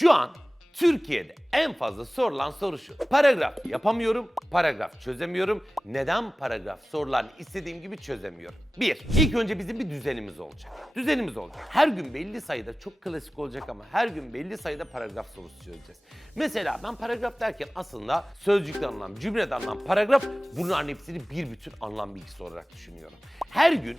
Şu an Türkiye'de en fazla sorulan soru şu. Paragraf yapamıyorum, paragraf çözemiyorum. Neden paragraf sorularını istediğim gibi çözemiyorum? Bir, ilk önce bizim bir düzenimiz olacak. Düzenimiz olacak. Her gün belli sayıda, çok klasik olacak ama her gün belli sayıda paragraf sorusu çözeceğiz. Mesela ben paragraf derken aslında sözcükten anlam, cümleden anlam, paragraf bunların hepsini bir bütün anlam bilgisi olarak düşünüyorum. Her gün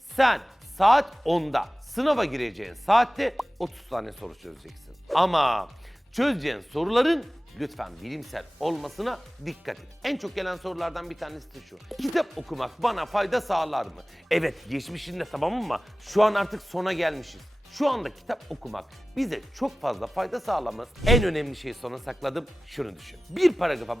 sen saat 10'da sınava gireceğin saatte 30 tane soru çözeceksin. Ama çözeceğin soruların lütfen bilimsel olmasına dikkat et. En çok gelen sorulardan bir tanesi de şu. Kitap okumak bana fayda sağlar mı? Evet geçmişinde tamam ama şu an artık sona gelmişiz. Şu anda kitap okumak bize çok fazla fayda sağlamaz. En önemli şeyi sona sakladım. Şunu düşün. Bir paragrafa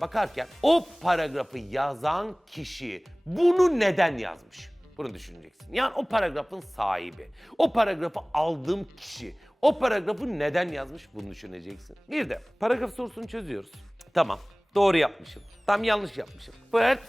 bakarken o paragrafı yazan kişi bunu neden yazmış? Bunu düşüneceksin. Yani o paragrafın sahibi, o paragrafı aldığım kişi, o paragrafı neden yazmış bunu düşüneceksin. Bir de paragraf sorusunu çözüyoruz. Tamam, doğru yapmışım. Tam yanlış yapmışım. Pırt,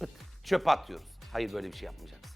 pıt, çöpe atıyoruz. Hayır böyle bir şey yapmayacaksın.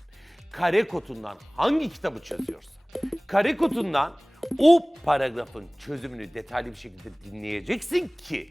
Kare kotundan hangi kitabı çözüyorsan, kare kotundan o paragrafın çözümünü detaylı bir şekilde dinleyeceksin ki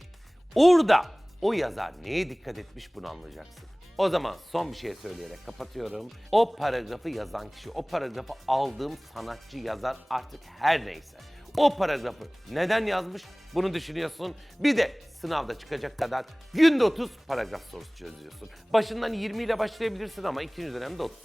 orada o yazar neye dikkat etmiş bunu anlayacaksın. O zaman son bir şey söyleyerek kapatıyorum. O paragrafı yazan kişi, o paragrafı aldığım sanatçı yazar artık her neyse. O paragrafı neden yazmış bunu düşünüyorsun. Bir de sınavda çıkacak kadar günde 30 paragraf sorusu çözüyorsun. Başından 20 ile başlayabilirsin ama ikinci dönemde 30.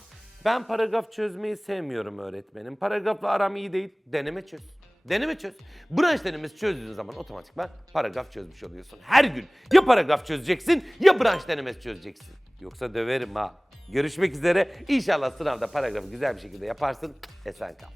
Ben paragraf çözmeyi sevmiyorum öğretmenim. Paragrafla aram iyi değil. Deneme çöz. Deneme çöz. Branş denemesi çözdüğün zaman otomatikman paragraf çözmüş oluyorsun. Her gün ya paragraf çözeceksin ya branş denemesi çözeceksin. Yoksa döverim ha. Görüşmek üzere. İnşallah sınavda paragrafı güzel bir şekilde yaparsın. Esen kal.